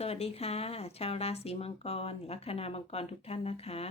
สวัสดีค่ะ ชาวราศีมังกร ลัคนามังกรทุกท่านนะคะ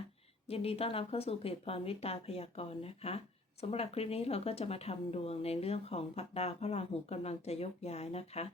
ยินดีต้อนรับเข้าสู่เพจพรวิตาพยากรณ์นะคะสำหรับคลิปนี้เราก็จะมาทำดวงในเรื่องของพระดาวพระราหูกำลังจะยกย้ายนะคะ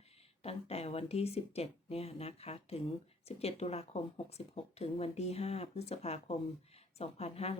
ตั้งแต่วันที่ 17 เนี่ยนะคะ ถึง 17 ตุลาคม 66 ถึงวันที่ 5 พฤษภาคม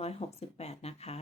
2568 นะคะ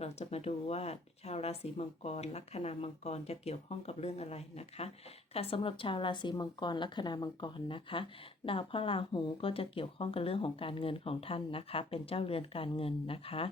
เราจะมาดูว่าชาวราศีมังกร ลัคนามังกรจะเกี่ยวข้องกับเรื่องอะไรนะคะ ค่ะสำหรับชาวราศีมังกร ลัคนามังกรนะคะ ดาวพระราหูก็จะเกี่ยวข้องกับเรื่องของการเงินของท่านนะคะ เป็นเจ้าเรือนการเงินนะคะ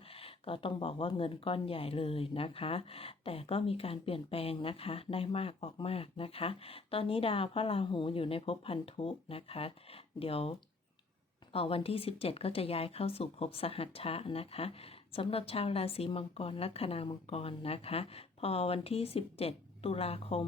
ก็ต้องบอกว่าเงินก้อนใหญ่เลยนะคะ แต่ก็มีการเปลี่ยนแปลงนะคะ ได้มากออกมากนะคะ ตอนนี้ดาวพระราหูอยู่ในภพพันธุนะคะ เดี๋ยวพอวันที่ 17 ก็จะย้ายเข้าสู่ภพสหัชชะนะคะ สำหรับชาวราศีมังกรลัคนามังกรนะคะ พอวันที่ 17 ตุลาคม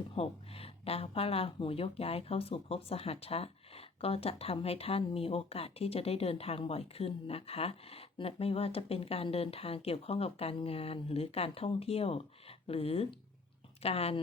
2566 ดาวพระราหูยกย้ายเข้าสู่ภพสหัชชะก็จะทำให้ท่านมีโอกาสที่จะได้เดินทางบ่อยขึ้นนะคะและไม่ว่าจะเป็นการเดินทางเกี่ยวข้องกับการงาน หรือการท่องเที่ยว หรือการ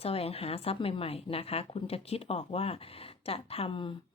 แสวงหาทรัพย์ใหม่ ๆ นะคะ คุณจะคิดออกว่าจะทำ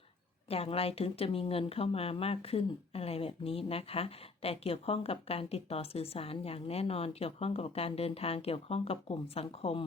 อย่างไรถึงจะมีเงินเข้ามามากขึ้นอะไรแบบนี้นะคะ แต่เกี่ยวข้องกับการติดต่อสื่อสารอย่างแน่นอน เกี่ยวข้องกับการเดินทางเกี่ยวข้องกับกลุ่มสังคม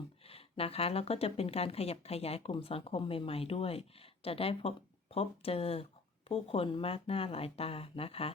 นะคะ แล้วก็จะเป็นการขยับขยายกลุ่มสังคมใหม่ ๆ ด้วย จะได้พบพบเจอผู้คนมากหน้าหลายตานะคะ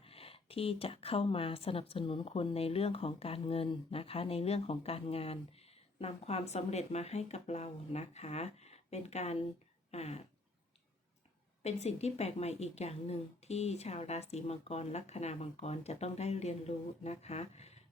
ที่จะเข้ามาสนับสนุนคุณในเรื่องของการเงินนะคะ ในเรื่องของการงานนำความสำเร็จมาให้กับเรานะคะ เป็นการอ่า เป็นสิ่งที่แปลกใหม่อีกอย่างหนึ่งที่ชาวราศีมังกรลัคนามังกรจะต้องได้เรียนรู้นะคะ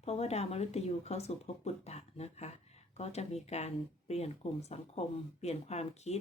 เพราะว่าดาวมฤตยูเข้าสู่ภพปุตตะนะคะ ก็จะมีการเปลี่ยนกลุ่มสังคม เปลี่ยนความคิด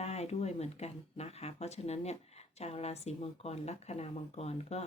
ได้ด้วยเหมือนกันนะคะ เพราะฉะนั้นเนี่ยชาวราศีมังกรลัคนามังกรก็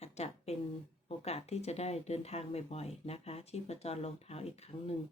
อาจจะเป็นโอกาสที่จะได้เดินทางบ่อยๆนะคะ ชีพจรลงเท้าอีกครั้งหนึ่ง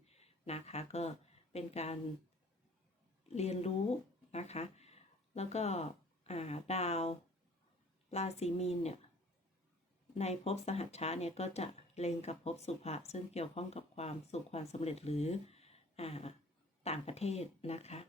นะคะ ก็เป็นการเรียนรู้นะคะ แล้วก็ ดาวราศีมีนเนี่ยในภพสหัชชาเนี่ยก็จะเล็งกับภพสุภะซึ่งเกี่ยวข้องกับความสุขความสำเร็จหรืออต่างประเทศนะคะ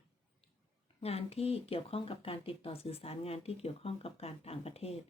งานที่เกี่ยวข้องกับการติดต่อสื่อสารงานที่เกี่ยวข้องกับการต่างประเทศ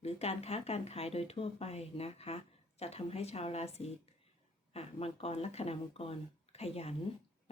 หรือการค้าการขายโดยทั่วไปนะคะ จะทำให้ชาวราศีมังกรลัคนามังกรขยัน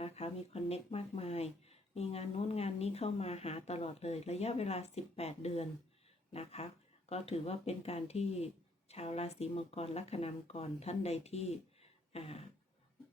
นะคะ มีคอนเน็กมากมาย มีงานนู้นงานนี้เข้ามาหาตลอดเลย ระยะเวลา 18 เดือนนะคะ ก็ถือว่าเป็นการที่ชาวราศีมังกรลัคนามังกรท่านใดที่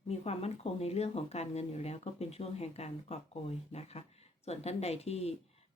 มีความมั่นคงในเรื่องของการเงินอยู่แล้ว ก็เป็นช่วงแห่งการกอบโกยนะคะ ส่วนท่านใดที่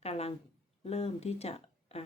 กำลังเริ่มที่จะอ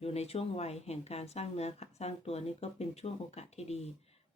อยู่ในช่วงวัยแห่งการสร้างเนื้อสร้างตัวนี่ก็เป็นช่วงโอกาสที่ดี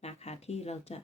นะคะที่เราจะ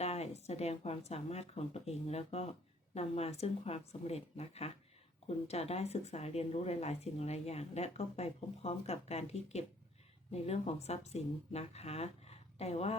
ได้แสดงความสามารถของตัวเองแล้วก็ นำมาซึ่งความสำเร็จนะคะ คุณจะได้ศึกษาเรียนรู้หลาย ๆ สิ่งหลายอย่าง และก็ไปพร้อม ๆ กับการที่เก็บในเรื่องของทรัพย์สินนะคะ แต่ว่า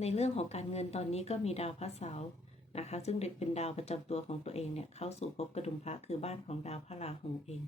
ในเรื่องของการเงินตอนนี้ก็มีดาวพระเสาร์นะคะ ซึ่งเด็กเป็นดาวประจำตัวของตัวเองเนี่ยเข้าสู่ภพกระดุมพระคือบ้านของดาวพระราหูเอง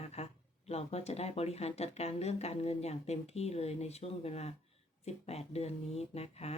นะคะ เราก็จะได้บริหารจัดการเรื่องการเงินอย่างเต็มที่เลยในช่วงเวลา 18 เดือนนี้นะคะ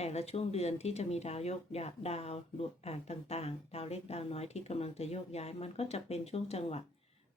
แต่ละช่วงเดือนที่จะมีดาวโยกยาดาวดวงต่างๆ ดาวเล็กดาวน้อยที่กำลังจะโยกย้าย มันก็จะเป็นช่วงจังหวะ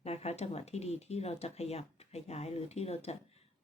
นะคะ จังหวะที่ดีที่เราจะขยับขยายหรือที่เราจะ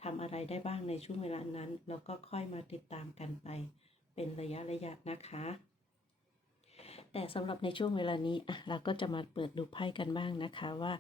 ทำอะไรได้บ้างในช่วงเวลานั้น แล้วก็ค่อยมาติดตามกันไปเป็นระยะระยะนะคะ แต่สำหรับในช่วงเวลานี้เราก็จะมาเปิดดูไพ่กันบ้างนะคะว่า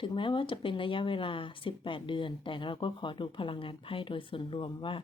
ถึงแม้ว่าจะเป็นระยะเวลา 18 เดือน แต่เราก็ขอดูพลังงานไพ่โดยส่วนรวมว่า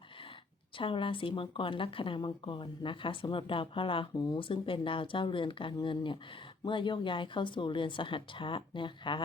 ชาวราศีมังกรลัคนามังกรนะคะสำหรับดาวพระราหู ซึ่งเป็นดาวเจ้าเรือนการเงินเนี่ยเมื่อโยกย้ายเข้าสู่เรือนสหัชชะนะคะ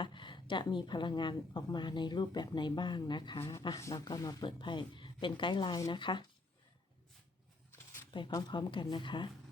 จะมีพลังงานออกมาในรูปแบบไหนบ้างนะคะอะเราก็มาเปิดไพ่เป็นไกด์ไลน์นะคะ ไปพร้อมๆกันนะคะ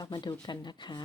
เรามาดูกันนะคะ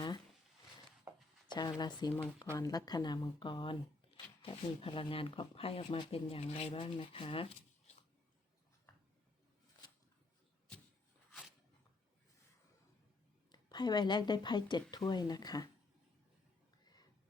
ชาวราศีมังกร ลัคนามังกร จะมีพลังงานของไพ่ออกมาเป็นอย่างไรบ้างนะคะไพ่ใบแรกได้ไพ่เจ็ดถ้วยนะคะ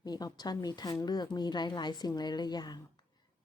มีออปชันมีทางเลือก มีหลาย ๆ สิ่งหลายๆอย่าง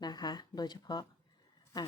นะคะ โดยเฉพาะ อ่า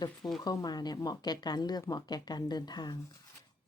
The Fool เข้ามาเนี่ย เหมาะแก่การเลือก เหมาะแก่การเดินทาง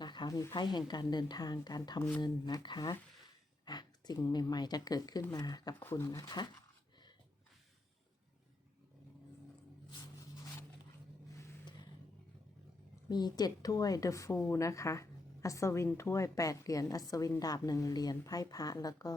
นะคะ มีไพ่แห่งการเดินทางการทำเงินนะคะอะสิ่งใหม่ๆ จะเกิดขึ้นมากับคุณนะคะมีเจ็ดถ้วย The Fool นะคะ อัศวินถ้วยแปดเหรียญ อัศวินดาบหนึ่งเหรียญ ไพ่พระแล้วก็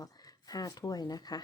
ห้าถ้วยนะคะ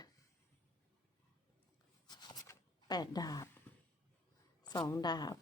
แปดดาบสองดาบ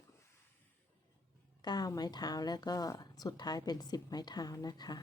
เก้าไม้เท้าแล้วก็สุดท้ายเป็นสิบไม้เท้านะคะ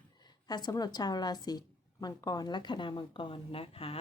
ค่ะสำหรับชาวราศีมังกรลัคนามังกรนะคะ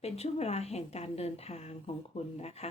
เป็นช่วงเวลาแห่งการเดินทางของคุณนะคะ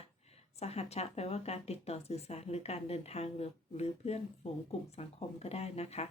สหัชชะแปลว่าการติดต่อสื่อสารหรือการเดินทางหรือหรือเพื่อนฝูงกลุ่มสังคมก็ได้นะคะ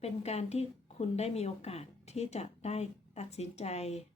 เป็นการที่คุณได้มีโอกาสที่จะได้ตัดสินใจ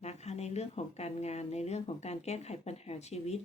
นะคะในเรื่องของการงานในเรื่องของการแก้ไขปัญหาชีวิต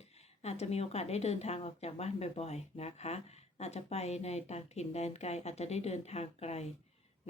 อาจจะมีโอกาสได้เดินทางออกจากบ้านบ่อย ๆนะคะ อาจจะไปในต่างถิ่นแดนไกลอาจจะได้เดินทางไกล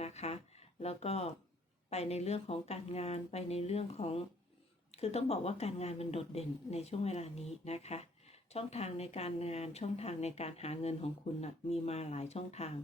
นะคะ แล้วก็ไปในเรื่องของการงานไปในเรื่องของ คือต้องบอกว่าการงานมันโดดเด่นในช่วงเวลานี้นะคะ ช่องทางในการงานช่องทางในการหาเงินของคุณนะมีมาหลายช่องทาง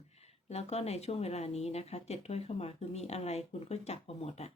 แล้วก็ในช่วงเวลานี้นะคะเจ็ดถ้วยเข้ามาคือมีอะไรคุณก็จับเอาหมดอะ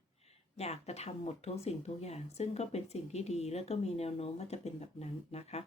อยากจะทำหมดทุกสิ่งทุกอย่าง ซึ่งก็เป็นสิ่งที่ดีแล้วก็มีแนวโน้มว่าจะเป็นแบบนั้นนะคะ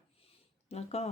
แล้วก็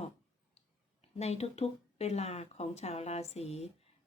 ในทุกๆเวลาของชาวราศี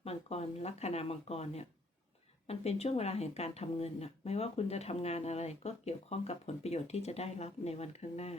มังกรลัคนามังกรเนี่ย มันเป็นช่วงเวลาแห่งการทำเงินนะไม่ว่าคุณจะทำงานอะไรก็เกี่ยวข้องกับผลประโยชน์ที่จะได้รับในวันข้างหน้า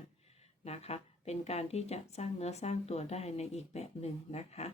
นะคะ เป็นการที่จะสร้างเนื้อสร้างตัวได้ในอีกแบบหนึ่งนะคะ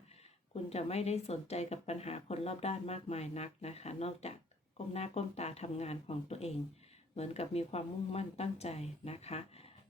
คุณจะไม่ได้สนใจกับปัญหาคนรอบด้านมากมายนักนะคะ นอกจากก้มหน้าก้มตาทำงานของตัวเอง เหมือนกับมีความมุ่งมั่นตั้งใจนะคะ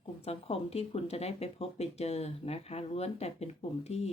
ลุ่มสังคมที่คุณจะได้ไปพบไปเจอนะคะล้วนแต่เป็นกลุ่มที่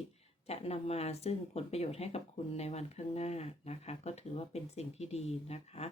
จะนำมาซึ่งผลประโยชน์ให้กับคุณในวันข้างหน้านะคะ ก็ถือว่าเป็นสิ่งที่ดีนะคะ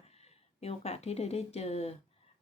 มีโอกาสที่ได้ได้เจอ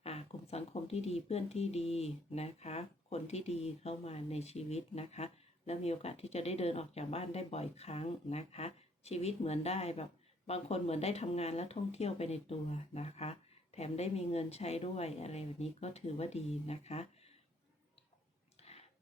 อกลุ่มสังคมที่ดีเพื่อนที่ดีนะคะ คนที่ดีเข้ามาในชีวิตนะคะ แล้วมีโอกาสที่จะได้เดินออกจากบ้านได้บ่อยครั้งนะคะ ชีวิตเหมือนได้แบบบางคนเหมือนได้ทำงานและท่องเที่ยวไปในตัวนะคะ แถมได้มีเงินใช้ด้วยอะไรแบบนี้ก็ถือว่าดีนะคะ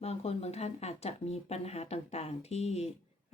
บางคนบางท่านอาจจะมีปัญหาต่างๆที่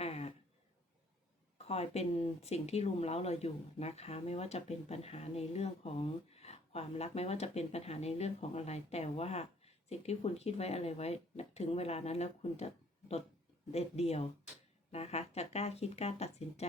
อ่าคอยเป็นสิ่งที่รุมเร้าเราอยู่นะคะ ไม่ว่าจะเป็นปัญหาในเรื่องของความรักไม่ว่าจะเป็นปัญหาในเรื่องของอะไร แต่ว่าสิ่งที่คุณคิดไว้อะไรไว้ ถึงเวลานั้นแล้วคุณจะโดเด็ดเดี่ยวนะคะ จะกล้าคิดกล้าตัดสินใจ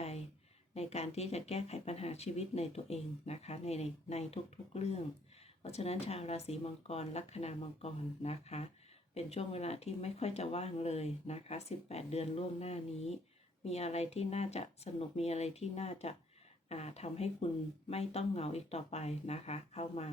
ในการที่จะแก้ไขปัญหาชีวิตในตัวเองนะคะในในในทุกๆเรื่อง เพราะฉะนั้นชาวราศีมังกรลัคนามังกรนะคะ เป็นช่วงเวลาที่ไม่ค่อยจะว่างเลยนะคะ 18 เดือนล่วงหน้านี้ มีอะไรที่น่าจะสนุกมีอะไรที่น่าจะาทำให้คุณไม่ต้องเหงาอีกต่อไปนะคะ เข้ามา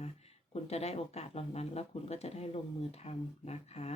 คุณจะได้โอกาสเหล่านั้น แล้วคุณก็จะได้ลงมือทำนะคะ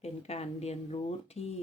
เป็นการเรียนรู้ที่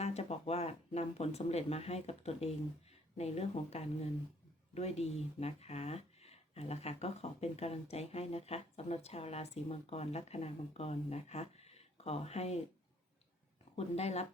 น่าจะบอกว่านำผลสำเร็จมาให้กับตนเอง ในเรื่องของการเงินด้วยดีนะคะ เอาละค่ะก็ขอเป็นกำลังใจให้นะคะสำหรับชาวราศีมังกรลัคนามังกรนะคะ ขอให้คุณได้รับ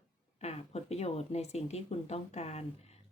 ผลประโยชน์ในสิ่งที่คุณต้องการ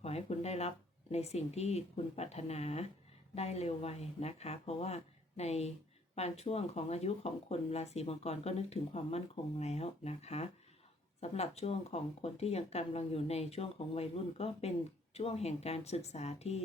ขอให้คุณได้รับในสิ่งที่คุณปรารถนาได้เร็วไวนะคะ เพราะว่าในบางช่วงของอายุของคนราศีมังกรก็นึกถึงความมั่นคงแล้วนะคะสำหรับช่วงของคนที่ยังกำลังอยู่ในช่วงของวัยรุ่นก็เป็นช่วงแห่งการศึกษาที่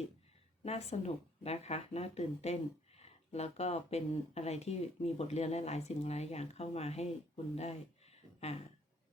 น่าสนุกนะคะ น่าตื่นเต้น แล้วก็เป็นอะไรที่มีบทเรียนหลาย ๆ สิ่งหลายอย่างเข้ามาให้คุณได้อ่า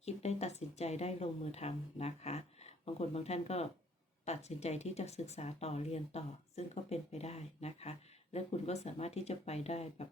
คิดได้ตัดสินใจได้ลงมือทำนะคะ บางคนบางท่านก็ตัดสินใจที่จะศึกษาต่อเรียนต่อ ซึ่งก็เป็นไปได้นะคะ และคุณก็สามารถที่จะไปได้แบบ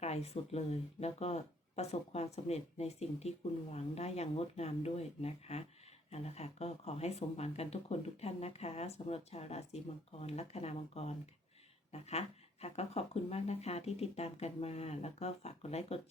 ไกลสุดเลย แล้วก็ประสบความสำเร็จในสิ่งที่คุณหวังได้อย่างงดงามด้วยนะคะ เอาละค่ะก็ขอให้สมหวังกันทุกคนทุกท่านนะคะสำหรับชาวราศีมังกร ลัคนามังกรนะคะ ค่ะก็ขอบคุณมากนะคะที่ติดตามกันมา แล้วก็ฝากกดไลค์กด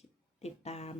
ติดตาม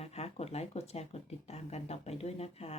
นะคะ กดไลค์กดแชร์กดติดตามกันต่อไปด้วยนะคะ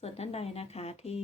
ส่วนท่านใดนะคะที่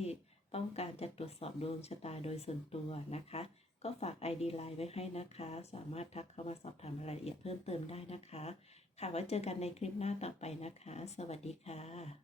ต้องการจะตรวจสอบดวงชะตาโดยส่วนตัวนะคะ ก็ฝาก ID ไลน์ไว้ให้นะคะ สามารถทักเข้ามาสอบถามรายละเอียดเพิ่มเติมได้นะคะ ค่ะไว้เจอกันในคลิปหน้าต่อไปนะคะ สวัสดีค่ะ